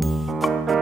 Música